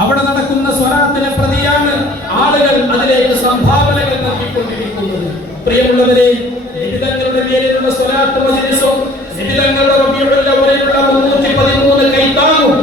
അവിടെ നടക്കുന്ന സ്വലാത്തിനെ പ്രതിയാണ് ആളുകൾ അതിലേക്ക് സംഭാവനകൾ നൽകിക്കൊണ്ടിരിക്കുന്നത്. പ്രിയമുള്ളവരെ നിബിതങ്ങളുടെ പേരിലുള്ള സ്വലാത്ത് മജ്ലിസും നിബിതങ്ങളുടെ റബീഉൽ അവ്വലിലുള്ള 313 കൈത്താങ്ങും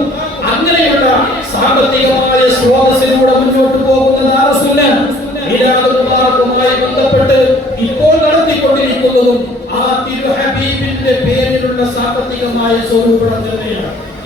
അങ്ങനെയുള്ള സാമ്പത്തികമായ സ്രോതസ്സിലൂടെ മുന്നോട്ട് പോകുന്ന ദാറസുല്ല മീലാദ് മുബാറക്കുമായി ബന്ധപ്പെട്ട് ഇപ്പോൾ നടത്തിക്കൊണ്ടിരിക്കുന്നതും ആ തിരു ഹബീബിന്റെ പേരിലുള്ള സാമ്പത്തികമായ സ്വരൂപം തന്നെയാണ്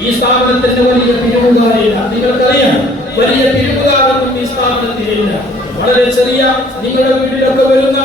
ഈ സ്ഥാപനത്തിന്റെ വലിയ പിരിവുകാരില്ല. നിങ്ങൾക്കറിയാം വലിയ പിരിവുകാരൊന്നും ഈ സ്ഥാപനത്തിലില്ല. വളരെ ചെറിയ നിങ്ങളുടെ വീട്ടിലൊക്കെ വരുന്ന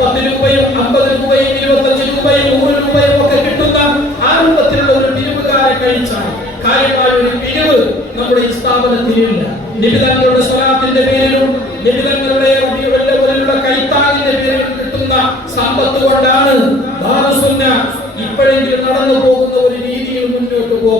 പത്ത് രൂപയും അമ്പത് രൂപയും ഇരുപത്തഞ്ച് രൂപയും നൂറ് രൂപയും ഒക്കെ കിട്ടുന്ന ആ രൂപത്തിലുള്ള ഒരു പിരിവുകാരെ കഴിച്ചാണ് കാര്യമായ ഒരു പിരിവ് നമ്മുടെ ഈ സ്ഥാപനത്തിലില്ല. നിബിതങ്ങളുടെ സ്വലാത്തിന്റെ പേരിലും നിബിതങ്ങളുടെ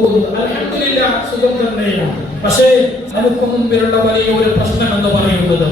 പോകുന്നത്. അലഹമില്ല സുഖം തന്നെയാണ്. പക്ഷേ നമുക്ക് മുമ്പിലുള്ള വലിയ ഒരു പ്രശ്നം എന്ന് പറയുന്നത്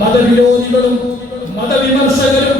മതവിരോധികളും മതവിമർശകരും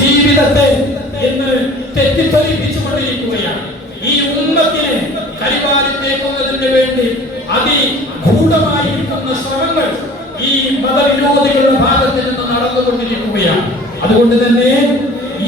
ജീവിതത്തെ എന്ന് തെറ്റിദ്ധരിപ്പിച്ചുകൊണ്ടിരിക്കുകയാണ്. ഈ ഉമ്മത്തിനെ കരിവാരി തേക്കുന്നതിന് വേണ്ടി അതിഗൂഢമായിരിക്കുന്ന ശ്രമങ്ങൾ ഈ മതവിരോധികളുടെ ഭാഗത്ത് നിന്ന് നടന്നുകൊണ്ടിരിക്കുകയാണ്. അതുകൊണ്ട് തന്നെ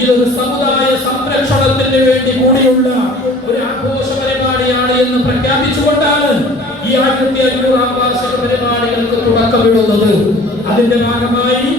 ഇതൊരു സമുദായ സംരക്ഷണത്തിന് വേണ്ടി കൂടിയുള്ള ഒരു ആഘോഷ പരിപാടിയാണ് എന്ന് പ്രഖ്യാപിച്ചുകൊണ്ടാണ് ഈ ആയിരത്തി അഞ്ഞൂറാം വാർഷിക പരിപാടികൾക്ക് തുടക്കമിടുന്നത്. അതിന്റെ ഭാഗമായി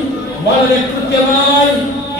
വളരെ കൃത്യമായി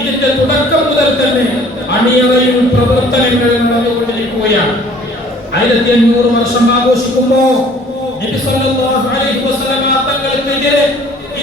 ഇതിന്റെ തുടക്കം മുതൽ തന്നെ അണിയറയിൽ പ്രവർത്തനങ്ങൾ നടന്നുകൊണ്ടിരിക്കുകയാണ്. ആയിരത്തി അഞ്ഞൂറ് വർഷം ആഘോഷിക്കുമ്പോ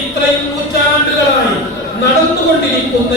ഇത്രയും നൂറ്റാണ്ടുകളായി നടന്നുകൊണ്ടിരിക്കുന്ന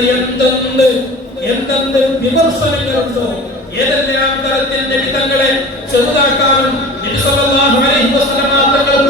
എന്തെന്ത് എന്തെന്ത് വിമർശനങ്ങളുണ്ടോ? ഏതെല്ലാം തരത്തിൽ നബി തങ്ങളെ ചെറുതാക്കാനും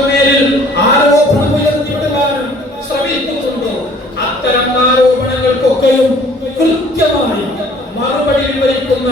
മേലിൽ ആരോപണം ഉയർത്തിവിടുവാനും ശ്രമിക്കുന്നുണ്ടോ? അത്തരം ആരോപണങ്ങൾക്കൊക്കെയും കൃത്യമായി മറുപടി വിവരിക്കുന്ന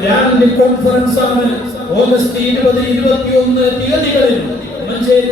ഗ്രാൻഡ് കോൺഫറൻസ് ആണ്. ഓഗസ്റ്റ് ഇരുപത് ഇരുപത്തിയൊന്ന് തീയതികളിൽ മഞ്ചേരി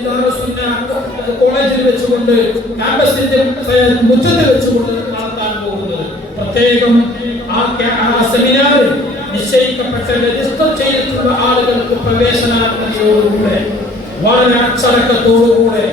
കോളേജിൽ വെച്ചുകൊണ്ട് ക്യാമ്പസിന്റെ മുറ്റത്ത് വെച്ചുകൊണ്ട് പ്രത്യേകം ആ സെമിനാറിൽ നിശ്ചയിക്കപ്പെട്ട രജിസ്റ്റർ ചെയ്തിട്ടുള്ള ആളുകൾക്ക് പ്രവേശനാനുമതിയോടുകൂടെ വളരെ അച്ചടക്കത്തോടുകൂടെ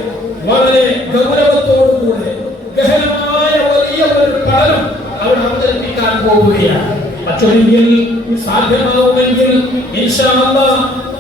വളരെ ഗൗരവത്തോടുകൂടെ ഗഹനമായ വലിയ ഒരു പഠനം അവിടെ അവതരിപ്പിക്കാൻ പോവുകയാണ്. മറ്റൊരിക്കൽ സാധ്യമാവുമെങ്കിൽ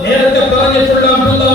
നേരത്തെ പറഞ്ഞിട്ടുള്ള അബ്ദുല്ലാഹ്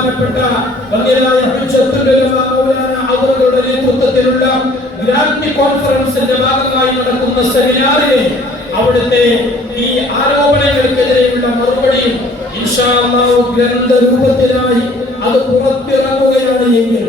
ബഹുമാനപ്പെട്ട അവരുടെ നേതൃത്വത്തിലുള്ള ഗ്രാൻഡ് കോൺഫറൻസിന്റെ ഭാഗമായി നടക്കുന്ന സെമിനാറിനെ അവിടുത്തെ ഈ ആരോപണങ്ങൾക്കെതിരെയുള്ള മറുപടിയും ഗ്രന്ഥ രൂപത്തിലായി അത് പുറത്തിറങ്ങുകയാണ് എങ്കിൽ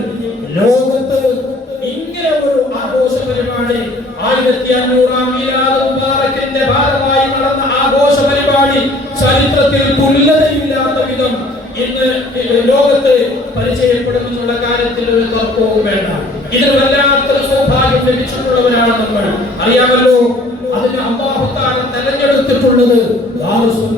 ലോകത്ത് ഇങ്ങനെ ഒരു ആഘോഷ പരിപാടി ആയിരത്തി അഞ്ഞൂറാം ഭാഗമായി നടന്ന ആഘോഷ പരിപാടി ചരിത്രത്തിൽ തുല്യതയില്ലാത്ത വിധം ഇന്ന് ലോകത്ത് പരിചയപ്പെടുമെന്നുള്ള കാര്യത്തിൽ ഒരു തർക്കവും വേണ്ട. ഇതിന് വല്ലാത്തൊരു സൗഭാഗ്യം ലഭിച്ചിട്ടുള്ളവരാണ് നമ്മൾ. അറിയാമല്ലോ അതിന് അള്ളാഹുത്താരം തെരഞ്ഞെടുത്തിട്ടുള്ളത്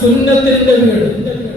സുന്നത്തിന്റെ വീട്.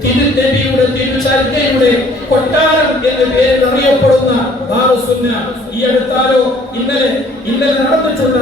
തിരുനബിയുടെ തിരുചര്യയുടെ കൊട്ടാരം എന്ന പേരിൽ അറിയപ്പെടുന്ന ദാറുസുന്ന. ഈ അടുത്താലോ ഇന്നലെ ഇന്നലെ നടന്നിട്ടുള്ള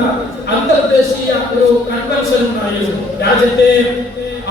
അന്തർദേശീയ ഒരു കൺവെൻഷൻ ഉണ്ടായിരുന്നു. രാജ്യത്തെ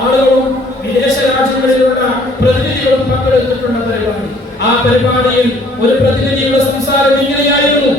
ആളുകളും വിദേശ രാജ്യങ്ങളിലുള്ള പ്രതിനിധികളും പങ്കെടുത്തിട്ടുള്ള പരിപാടി ആ പരിപാടിയിൽ ഒരു പ്രതിനിധിയുടെ സംസാരം ഇങ്ങനെയായിരുന്നു.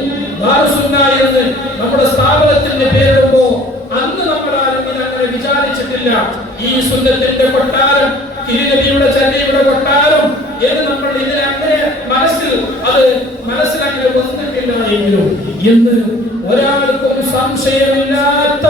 എന്ന് നമ്മുടെ സ്ഥാപനത്തിന്റെ പേരിടുമ്പോ അന്ന് നമ്മൾ ആരും അങ്ങനെ വിചാരിച്ചിട്ടില്ല. ഈ സുന്ദരത്തിന്റെ കൊട്ടാരം തിരുനബിയുടെ ചര്യയുടെ കൊട്ടാരം എന്ന് നമ്മൾ ഇതിനെ അങ്ങനെ മനസ്സിൽ അത് മനസ്സിലാക്കി വന്നിട്ടില്ല എങ്കിലും ഇന്ന് ഒരാൾക്കും സംശയമില്ലാത്ത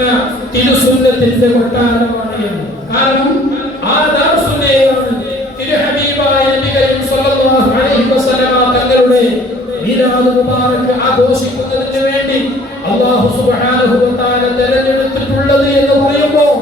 ദാറുസുന്ന തിരുസുന്നത്തിന്റെ കൊട്ടാരമാണ് എന്ന് കാരണം ആ ദാറുസുന്നയാണ് തിരുഹബീബായ നബി കരീം സ്വല്ലല്ലാഹു അലൈഹി വസല്ലമ തങ്ങളുടെ മീലാദ് മുബാറക് ആഘോഷിക്കുന്നതിന് വേണ്ടി അല്ലാഹു സുബ്ഹാനഹു വ തആല തിരഞ്ഞെടുത്തിട്ടുള്ളത് എന്ന് പറയുമ്പോൾ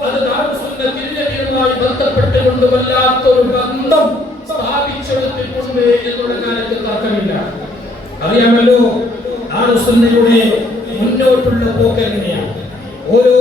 അത് ദാറുസുന്ന തിരുനബിയുമായി ബന്ധപ്പെട്ടുകൊണ്ട് വല്ലാത്തൊരു ബന്ധം സ്ഥാപിച്ചെടുത്തിട്ടുണ്ട് എന്നുള്ള കാര്യത്തിൽ തർക്കമില്ല. അറിയാമല്ലോ ദാറുസുന്നയുടെ മുന്നോട്ടുള്ള പോക്ക് എങ്ങനെയാണ്? ഓരോ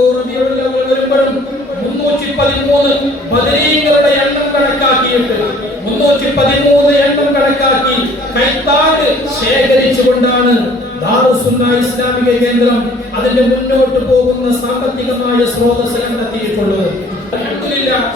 വരുമ്പോഴും മുന്നൂറ്റി പതിമൂന്ന് ബദരീങ്ങളുടെ എണ്ണം കണക്കാക്കിയിട്ട് മുന്നൂറ്റി പതിമൂന്ന് എണ്ണം കണക്കാക്കി കൈത്താട് ശേഖരിച്ചുകൊണ്ടാണ് ദാറുസുന്ന ഇസ്ലാമിക കേന്ദ്രം അതിന്റെ മുന്നോട്ട് പോകുന്ന സാമ്പത്തികമായ സ്രോതസ് കണ്ടെത്തിയിട്ടുള്ളത്.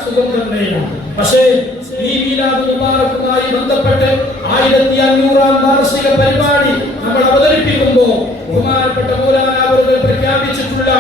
സുഖം തന്നെയാണ് പക്ഷേ ഈ മീലാദ് മുബാറക്കുമായി ബന്ധപ്പെട്ട് ആയിരത്തി അഞ്ഞൂറാം വാർഷിക പരിപാടി നമ്മൾ അവതരിപ്പിക്കുമ്പോൾ ബഹുമാനപ്പെട്ട മൂലാനാവറുകൾ പ്രഖ്യാപിച്ചിട്ടുള്ള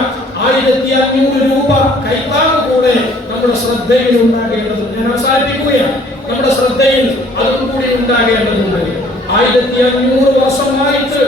ആയിരത്തി അഞ്ഞൂറ് രൂപ കൈത്താങ് കൂടെ നമ്മുടെ ശ്രദ്ധയിൽ ഉണ്ടാകേണ്ടതുണ്ട്. ഞാൻ അവസാനിപ്പിക്കുകയാണ്. നമ്മുടെ ശ്രദ്ധയിൽ അതും കൂടി ഉണ്ടാകേണ്ടതുണ്ട്. ആയിരത്തി അഞ്ഞൂറ് വർഷമായിട്ട്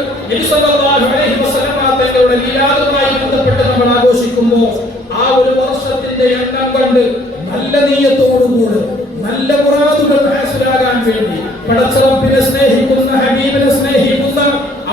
തങ്ങളുടെ മീലാദുമായി ബന്ധപ്പെട്ട് നമ്മൾ ആഘോഷിക്കുമ്പോൾ ആ ഒരു വർഷത്തിന്റെ എണ്ണം കണ്ട് നല്ല നീയത്തോടുകൂടി നല്ല മുറാദുകൾ ഹാസിലാകാൻ വേണ്ടി പടച്ചറപ്പിനെ സ്നേഹിക്കുന്ന ഹബീബിനെ സ്നേഹിക്കുന്ന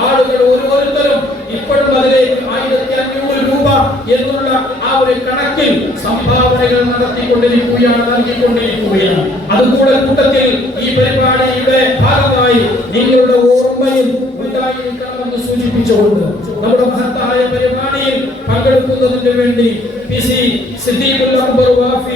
ആളുകൾ ഓരോരുത്തരും ഇപ്പോഴും അതിലേക്ക് ആയിരത്തി അഞ്ഞൂറ് രൂപ എന്നുള്ള ആ ഒരു കണക്കിൽ സംഭാവനകൾ നടത്തിക്കൊണ്ടിരിക്കുകയാണ് നൽകിക്കൊണ്ടിരിക്കുകയാണ്. അതുകൂടെ കൂട്ടത്തിൽ ഈ പരിപാടിയുടെ ഭാഗമായി നിങ്ങളുടെ ഓർമ്മയിൽ ഉണ്ടായിരിക്കണമെന്ന് സൂചിപ്പിച്ചുകൊണ്ട് നമ്മുടെ മഹത്തായ പരിപാടിയിൽ പങ്കെടുക്കുന്നതിന് വേണ്ടി പി സി സിദ്ദീഖുൽ അക്ബർ വാഫി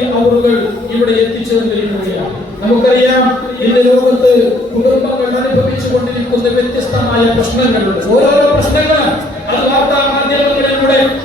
ഇവിടെ എത്തിച്ചേർന്നിരിക്കുകയാണ്. നമുക്കറിയാം ഇന്ന് ലോകത്ത് കുടുംബങ്ങൾ അനുഭവിച്ചു കൊണ്ടിരിക്കുന്ന വ്യത്യസ്തമായ പ്രശ്നങ്ങളുണ്ട്. ഓരോരോ പ്രശ്നങ്ങളാണ്. അത് വാർത്താ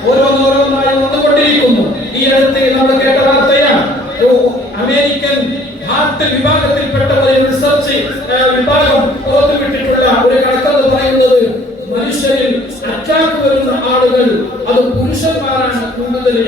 ഓരോന്നോരോന്നായി വന്നുകൊണ്ടിരിക്കുന്നു ഈ അടുത്ത് നമ്മൾ കേട്ട വാർത്തയാണ് അമേരിക്കൻ ഹാർട്ട് വിഭാഗത്തിൽപ്പെട്ട ഒരു റിസർച്ച് വിഭാഗം പുറത്തുവിട്ടിട്ടുള്ള ഒരു കണക്കെന്ന് പറയുന്നത് മനുഷ്യരിൽ അറ്റാക്ക് വരുന്ന ആളുകൾ അത് പുരുഷന്മാരാണ് കൂടുതൽ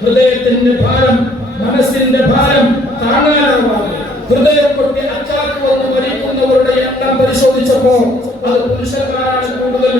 ഹൃദയത്തിന്റെ ഭാരം മനസ്സിന്റെ ഭാരം താങ്ങാനാവാതെ ഹൃദയം പൊട്ടി അറ്റാക്ക് വന്ന് മരിക്കുന്നവരുടെ എണ്ണം പരിശോധിച്ചപ്പോൾ അത് പുരുഷന്മാരാണ് കൂടുതൽ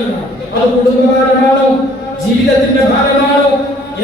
അത് കുടുംബഭാരമാണോ ജീവിതത്തിന്റെ ഭാഗമാണോ?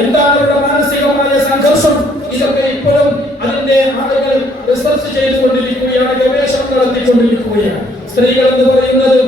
എന്താണ് അവരുടെ മാനസികമായ സംഘർഷം? ഇതൊക്കെ ഇപ്പോഴും അതിന്റെ ആളുകൾ റിസർച്ച് ചെയ്തുകൊണ്ടിരിക്കുകയാണ് ഗവേഷണം നടത്തിക്കൊണ്ടിരിക്കുകയാണ്. സ്ത്രീകൾ എന്ന് പറയുന്നത്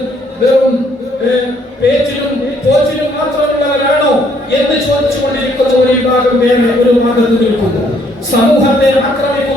വെറും പേച്ചിലും പോച്ചിലും മാത്രമുള്ളവരാണോ എന്ന് ചോദിച്ചുകൊണ്ടിരിക്കുന്ന ഒരു വിഭാഗം വേറെ ഒരു ഭാഗത്ത് നിൽക്കുന്നു സമൂഹത്തെ ആക്രമിക്കുന്ന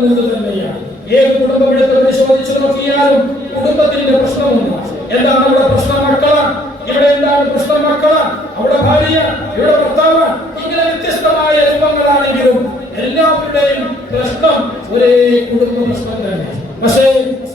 ഒന്ന് തന്നെയാണ്. ഏത് കുടുംബം എടുത്ത് പരിശോധിച്ചു നോക്കിയാലും കുടുംബത്തിന്റെ പ്രശ്നമുണ്ട്. എന്താണ് അവിടെ പ്രശ്നം മക്കളാ ഇവിടെ എന്താണ് പ്രശ്നം മക്കളാ അവിടെ ഭാര്യ ഇവിടെ ഭർത്താവ് ഇങ്ങനെ വ്യത്യസ്തമായ രൂപങ്ങളാണെങ്കിലും എല്ലാവരുടെയും പ്രശ്നം ഒരേ കുടുംബ പ്രശ്നം തന്നെ പക്ഷേ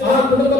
ആ കുടുംബ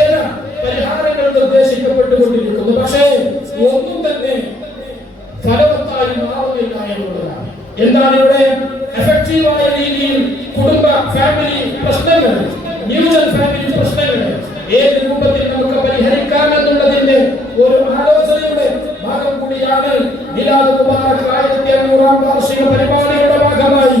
കൂടിയാണ് മിലാദ് മുബാറക് ആയിരത്തി അഞ്ഞൂറാം വാർഷിക പരിപാടിയുടെ ഭാഗമായി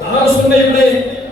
ദാറുസുന്നയുടെ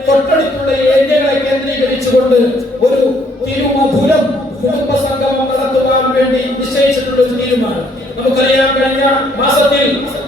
തൊട്ടടുത്തുള്ള ഏരിയകളെ കേന്ദ്രീകരിച്ചുകൊണ്ട് ഒരു തിരുമധുരം കുടുംബ സംഗമം നടത്തുവാൻ വേണ്ടി നിശ്ചയിച്ചിട്ടുള്ള ഒരു തീരുമാനം. നമുക്കറിയാം കഴിഞ്ഞ മാസത്തിൽ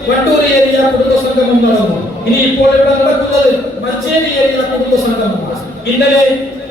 വണ്ടൂർ ഏരിയ കുടുംബ സംഗമം നടന്നു. ഇനി ഇപ്പോൾ ഇവിടെ നടക്കുന്നത് മഞ്ചേരി ഏരിയ കുടുംബ സംഗമമാണ്. ഇന്നലെ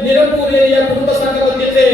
നിലമ്പൂർ ഏരിയ കുടുംബ സംഗമത്തിന്റെ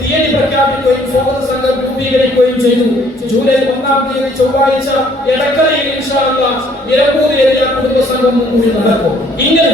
തീയതി പ്രഖ്യാപിക്കുകയും സ്വാഗത സംഘം രൂപീകരിക്കുകയും ചെയ്തു. ജൂലൈ ഒന്നാം തീയതി ചൊവ്വാഴ്ച എടക്കരയിൽ ഏരിയ കുടുംബ സംഗമം കൂടി നടക്കും. ഇങ്ങനെ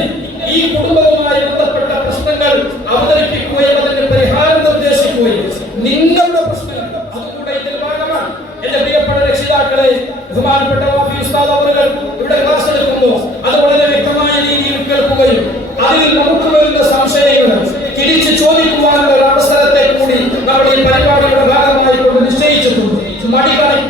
ഈ കുടുംബവുമായി ബന്ധപ്പെട്ട പ്രശ്നങ്ങൾ അവതരിപ്പിക്കുകയും അതിന്റെ പരിഹാരം നിർദ്ദേശിക്കുകയും നിങ്ങളുടെ പ്രശ്നങ്ങൾ അതുകൂടെ ഇതിന്റെ ഭാഗമാണ് എന്റെ പ്രിയപ്പെട്ട രക്ഷിതാക്കളെ ബഹുമാനപ്പെട്ട വാഫി ഉസ്താദ് അവറുകൾ ഇവിടെ ക്ലാസ് എടുക്കുന്നു അത് വളരെ വ്യക്തമായ രീതിയിൽ കേൾക്കുകയും അതിൽ നമുക്ക് വരുന്ന സംശയങ്ങൾ തിരിച്ചു ചോദിക്കുവാനുള്ള ഒരു അവസരത്തെ കൂടി നമ്മൾ ഈ പരിപാടിയുടെ ഭാഗമായി കൊണ്ട് നിശ്ചയിച്ചിട്ടുണ്ട് മടി കാണി-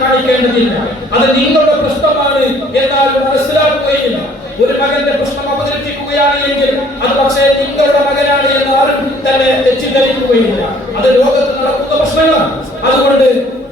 കാണിക്കേണ്ടതില്ല അത് നിങ്ങളുടെ പ്രശ്നമാണ് എന്നാലും മനസ്സിലാക്കുകയില്ല. ഒരു മകന്റെ പ്രശ്നം അവതരിപ്പിക്കുകയാണ് എങ്കിൽ അത് പക്ഷേ നിങ്ങളുടെ മകനാണ് എന്ന് ആരും തന്നെ തെറ്റിദ്ധരിക്കുകയില്ല. അത് ലോകത്ത് നടക്കുന്ന പ്രശ്നങ്ങളാണ്. അതുകൊണ്ട്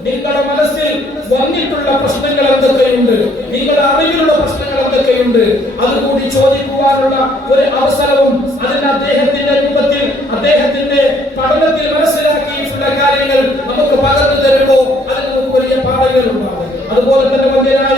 നിങ്ങളുടെ മനസ്സിൽ വന്നിട്ടുള്ള പ്രശ്നങ്ങൾ എന്തൊക്കെയുണ്ട്? നിങ്ങളുടെ അറിവിലുള്ള പ്രശ്നങ്ങൾ എന്തൊക്കെയുണ്ട്? അതുകൂടി ചോദിക്കുവാനുള്ള ഒരു അവസരവും അതിന് അദ്ദേഹത്തിന്റെ രൂപത്തിൽ അദ്ദേഹത്തിന്റെ പഠനത്തിൽ മനസ്സിലാക്കിയിട്ടുള്ള കാര്യങ്ങൾ നമുക്ക് പകർന്നു തരുമ്പോ അതിന് നമുക്ക് വലിയ പാഠങ്ങൾ ഉണ്ടാകും. അതുപോലെ തന്നെ മൗലാന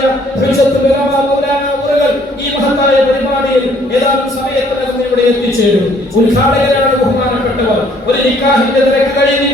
ഈ മഹത്തായ പരിപാടിയിൽ ഏതാനും സമയത്ത് ഇവിടെ എത്തിച്ചേരും. ഉദ്ഘാടകരാണ് ബഹുമാനപ്പെട്ട ബഹുമാനപ്പെട്ടവർ. ഒരു നിക്കാഹിന്റെ തിരക്ക് കഴിഞ്ഞ്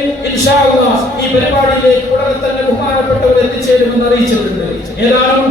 ഈ പരിപാടിയിലേക്ക് ഉടനെ തന്നെ ബഹുമാനപ്പെട്ടവർ എത്തിച്ചേരുമെന്ന് അറിയിച്ചിട്ടുണ്ട്. ഏതാനും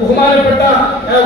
ബഹുമാനപ്പെട്ട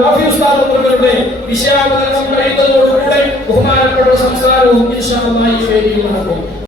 വാഫി ഉസ്താദ് അവരുടെ വിഷയാവതരണം കഴിയുന്നതോടുകൂടെ ബഹുമാനപ്പെട്ട സംസാരവും ഈ വേദിയിൽ നടക്കും.